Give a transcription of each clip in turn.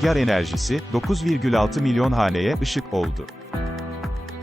rüzgar enerjisi, 9,6 milyon haneye ışık oldu.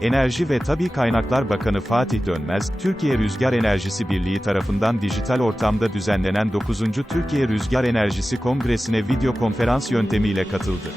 Enerji ve Tabi Kaynaklar Bakanı Fatih Dönmez, Türkiye Rüzgar Enerjisi Birliği tarafından dijital ortamda düzenlenen 9. Türkiye Rüzgar Enerjisi Kongresi'ne video konferans yöntemiyle katıldı.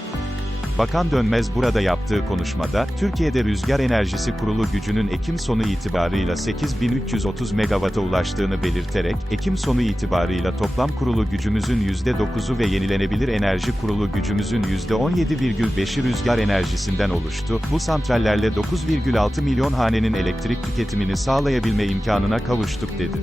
Bakan Dönmez burada yaptığı konuşmada, Türkiye'de rüzgar enerjisi kurulu gücünün Ekim sonu itibarıyla 8330 megawata ulaştığını belirterek, Ekim sonu itibarıyla toplam kurulu gücümüzün %9'u ve yenilenebilir enerji kurulu gücümüzün %17,5'i rüzgar enerjisinden oluştu. Bu santrallerle 9,6 milyon hanenin elektrik tüketimini sağlayabilme imkanına kavuştuk dedi.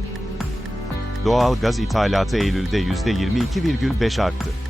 Doğal gaz ithalatı Eylül'de %22,5 arttı.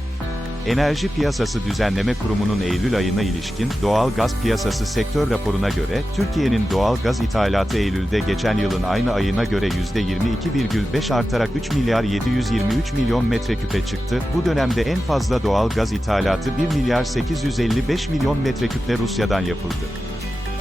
Enerji Piyasası Düzenleme Kurumu'nun Eylül ayına ilişkin doğal gaz piyasası sektör raporuna göre, Türkiye'nin doğal gaz ithalatı Eylül'de geçen yılın aynı ayına göre %22,5 artarak 3 milyar 723 milyon metreküpe çıktı. Bu dönemde en fazla doğal gaz ithalatı 1 milyar 855 milyon metreküple Rusya'dan yapıldı.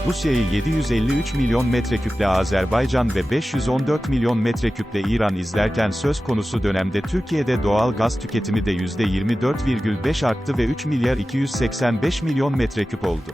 Rusya'yı 753 milyon metreküple Azerbaycan ve 514 milyon metreküple İran izlerken söz konusu dönemde Türkiye'de doğal gaz tüketimi de %24,5 arttı ve 3 milyar 285 milyon metreküp oldu.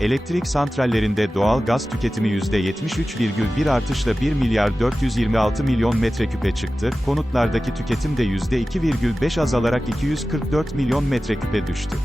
Elektrik santrallerinde doğal gaz tüketimi %73,1 artışla 1 milyar 426 milyon metreküpe çıktı, konutlardaki tüketim de %2,5 azalarak 244 milyon metreküpe düştü.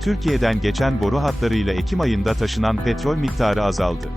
Türkiye'den geçen boru hatlarıyla Ekim ayında taşınan petrol miktarı azaldı.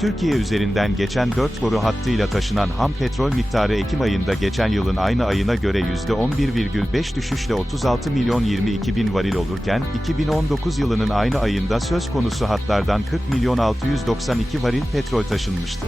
Türkiye üzerinden geçen 4 boru hattıyla taşınan ham petrol miktarı Ekim ayında geçen yılın aynı ayına göre %11,5 düşüşle 36 milyon 22 bin varil olurken, 2019 yılının aynı ayında söz konusu hatlardan 40 milyon 692 varil petrol taşınmıştı.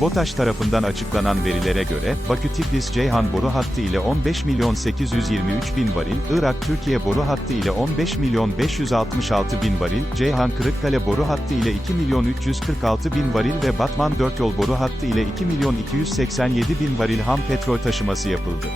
BOTAŞ tarafından açıklanan verilere göre, Bakü-Tiflis-Ceyhan boru hattı ile 15 milyon 823 bin varil, Irak-Türkiye boru hattı ile 15 milyon 566 bin varil, Ceyhan-Kırıkkale boru hattı ile 2 milyon 346 bin varil ve Batman 4 yol boru hattı ile 2 milyon 287 bin varil ham petrol taşıması yapıldı.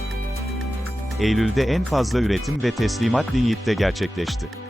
Eylül'de en fazla üretim ve teslimat Linyit'te gerçekleşti.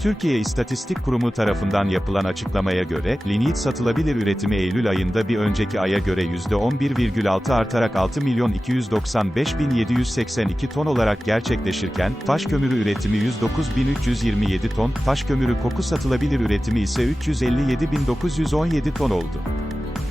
Türkiye İstatistik Kurumu tarafından yapılan açıklamaya göre, linyit satılabilir üretimi Eylül ayında bir önceki aya göre %11,6 artarak 6 milyon 295 bin 782 ton olarak gerçekleşirken, taş kömürü üretimi 109 bin 327 ton, taş kömürü koku satılabilir üretimi ise 357 bin 917 ton oldu.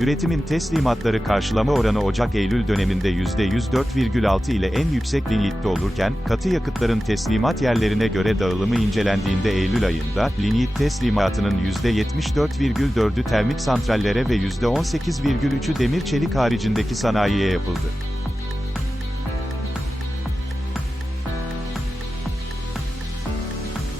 Üretimin teslimatları karşılama oranı Ocak-Eylül döneminde %104,6 ile en yüksek linyitte olurken, katı yakıtların teslimat yerlerine göre dağılımı incelendiğinde Eylül ayında, linyit teslimatının %74,4'ü termik santrallere ve %18,3'ü demir çelik haricindeki sanayiye yapıldı.